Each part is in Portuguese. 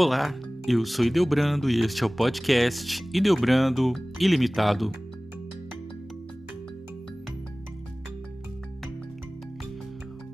Olá, eu sou Ideobrando e este é o podcast Ideobrando Ilimitado.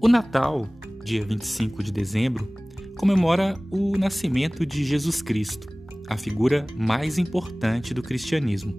O Natal, dia 25 de dezembro, comemora o nascimento de Jesus Cristo, a figura mais importante do cristianismo.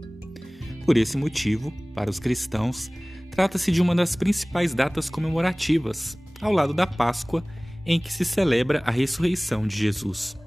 Por esse motivo, para os cristãos, trata-se de uma das principais datas comemorativas, ao lado da Páscoa, em que se celebra a ressurreição de Jesus.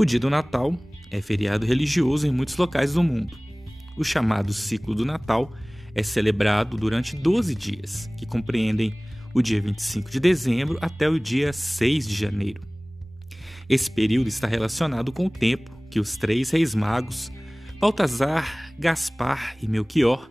O dia do Natal é feriado religioso em muitos locais do mundo. O chamado ciclo do Natal é celebrado durante 12 dias, que compreendem o dia 25 de dezembro até o dia 6 de janeiro. Esse período está relacionado com o tempo que os três reis magos, Baltazar, Gaspar e Melchior,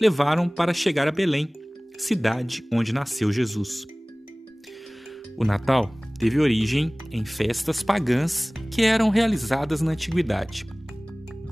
levaram para chegar a Belém, cidade onde nasceu Jesus. O Natal teve origem em festas pagãs que eram realizadas na antiguidade.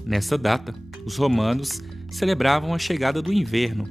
Nessa data, os romanos celebravam a chegada do inverno,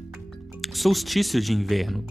solstício de inverno.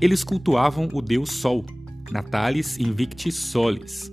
Eles cultuavam o deus Sol, Natalis Invictus Solis,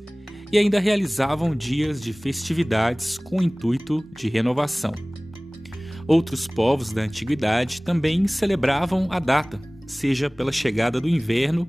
e ainda realizavam dias de festividades com o intuito de renovação. Outros povos da antiguidade também celebravam a data, seja pela chegada do inverno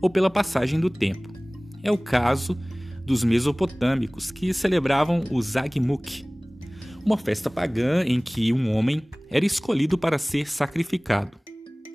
ou pela passagem do tempo. É o caso dos mesopotâmicos, que celebravam o Zagmuk, uma festa pagã em que um homem era escolhido para ser sacrificado.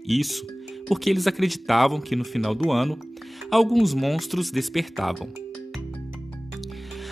Isso porque eles acreditavam que no final do ano alguns monstros despertavam.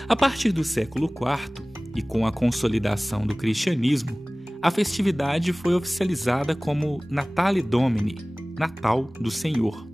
A partir do século IV, e com a consolidação do cristianismo, a festividade foi oficializada como Natale Domini, Natal do Senhor.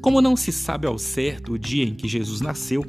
Como não se sabe ao certo o dia em que Jesus nasceu,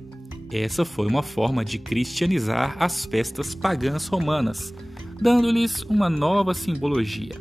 essa foi uma forma de cristianizar as festas pagãs romanas, dando-lhes uma nova simbologia.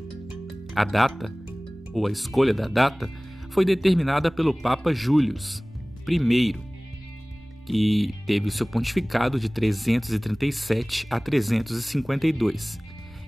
A data, ou a escolha da data, foi determinada pelo Papa Július I, que teve seu pontificado de 337 a 352,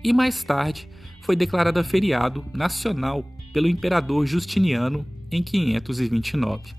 e mais tarde foi declarada feriado nacional pelo imperador Justiniano em 529.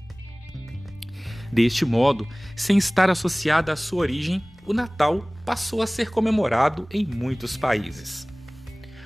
Deste modo, sem estar associada à sua origem, o Natal passou a ser comemorado em muitos países.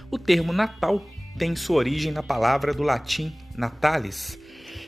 O termo Natal tem sua origem na palavra do latim natalis,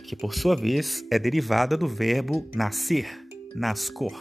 que por sua vez é derivada do verbo nascer, nascor.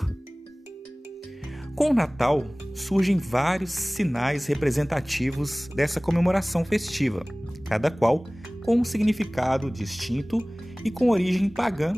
Com o Natal surgem vários sinais representativos dessa comemoração festiva, cada qual com um significado distinto e com origem pagã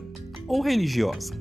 ou religiosa.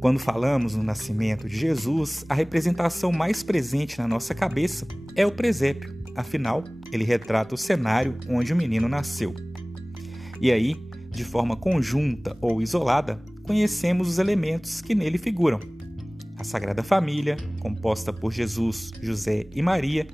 Quando falamos no nascimento de Jesus, a representação mais presente na nossa cabeça é o presépio, afinal, ele retrata o cenário onde o menino nasceu. E aí, de forma conjunta ou isolada, conhecemos os elementos que nele figuram. A Sagrada Família, composta por Jesus, José e Maria,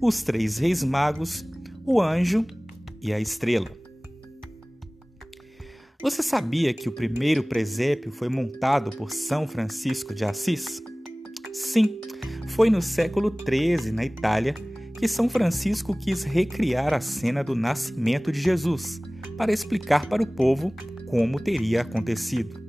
os três reis magos, o anjo e a estrela. Você sabia que o primeiro presépio foi montado por São Francisco de Assis? Sim, foi no século XIII, na Itália, que São Francisco quis recriar a cena do nascimento de Jesus, para explicar para o povo como teria acontecido.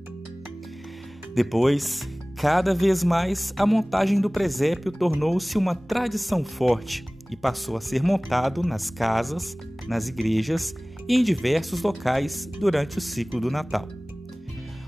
Depois, cada vez mais, a montagem do presépio tornou-se uma tradição forte e passou a ser montado nas casas, nas igrejas e em diversos locais durante o ciclo do Natal.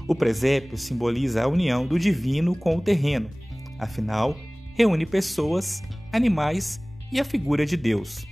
O presépio simboliza a união do divino com o terreno, afinal, reúne pessoas, animais e a figura de Deus.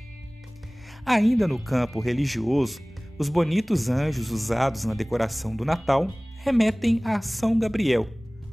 Ainda no campo religioso, os bonitos anjos usados na decoração do Natal remetem a São Gabriel,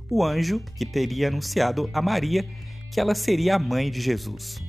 o anjo que teria anunciado a Maria que ela seria a mãe de Jesus.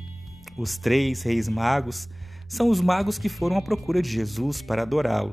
Os três reis magos são os magos que foram à procura de Jesus para adorá-lo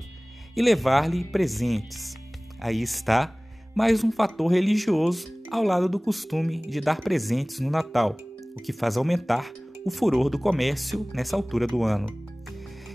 e levar-lhe presentes. Aí está mais um fator religioso ao lado do costume de dar presentes no Natal, o que faz aumentar o furor do comércio nessa altura do ano.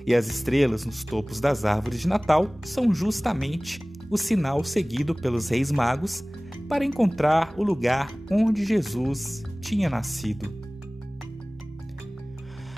E as estrelas nos topos das árvores de Natal são justamente o sinal seguido pelos reis magos para encontrar o lugar onde Jesus tinha nascido.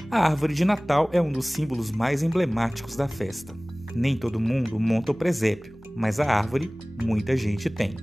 A árvore de Natal é um dos símbolos mais emblemáticos da festa. Nem todo mundo monta o presépio, mas a árvore muita gente tem.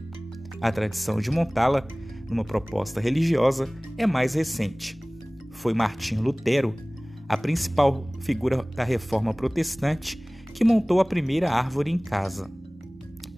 A tradição de montá-la numa proposta religiosa é mais recente. Foi Martinho Lutero, a principal figura da reforma protestante, que montou a primeira árvore em casa.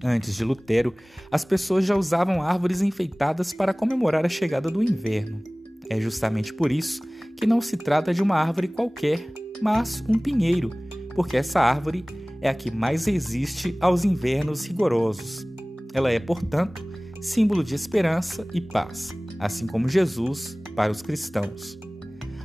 Antes de Lutero, as pessoas já usavam árvores enfeitadas para comemorar a chegada do inverno. É justamente por isso que não se trata de uma árvore qualquer, mas um pinheiro, porque essa árvore é a que mais resiste aos invernos rigorosos. Ela é, portanto, símbolo de esperança e paz, assim como Jesus para os cristãos.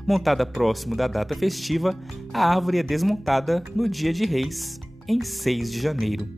Montada próximo da data festiva, a árvore é desmontada no dia de Reis, em 6 de janeiro.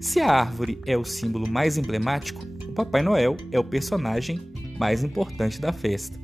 Se a árvore é o símbolo mais emblemático, o Papai Noel é o personagem mais importante da festa.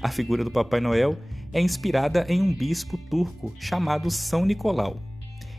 A figura do Papai Noel é inspirada em um bispo turco chamado São Nicolau.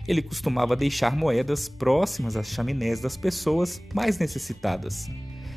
Ele costumava deixar moedas próximas às chaminés das pessoas mais necessitadas.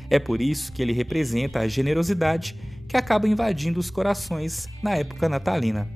É por isso que ele representa a generosidade que acaba invadindo os corações na época natalina.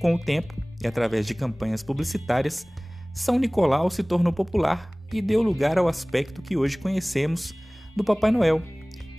Com o tempo, e através de campanhas publicitárias, São Nicolau se tornou popular e deu lugar ao aspecto que hoje conhecemos do Papai Noel,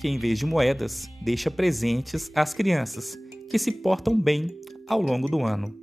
que em vez de moedas, deixa presentes às crianças, que se portam bem ao longo do ano.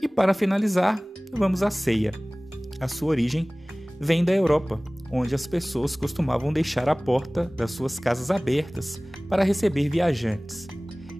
E para finalizar, vamos à ceia. A sua origem vem da Europa, onde as pessoas costumavam deixar a porta das suas casas abertas para receber viajantes.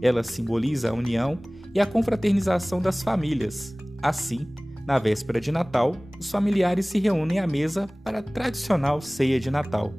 Ela simboliza a união e a confraternização das famílias. Assim, na véspera de Natal, os familiares se reúnem à mesa para a tradicional ceia de Natal.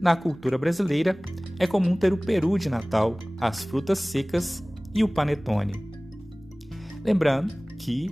Na cultura brasileira, é comum ter o peru de Natal, as frutas secas e o panetone. Lembrando que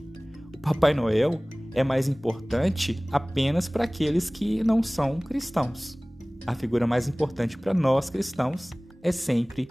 o Papai Noel é mais importante apenas para aqueles que não são cristãos. A figura mais importante para nós cristãos é sempre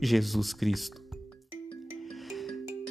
Jesus Cristo.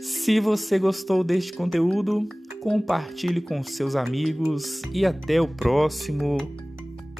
Se você gostou deste conteúdo, compartilhe com seus amigos e até o próximo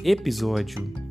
episódio.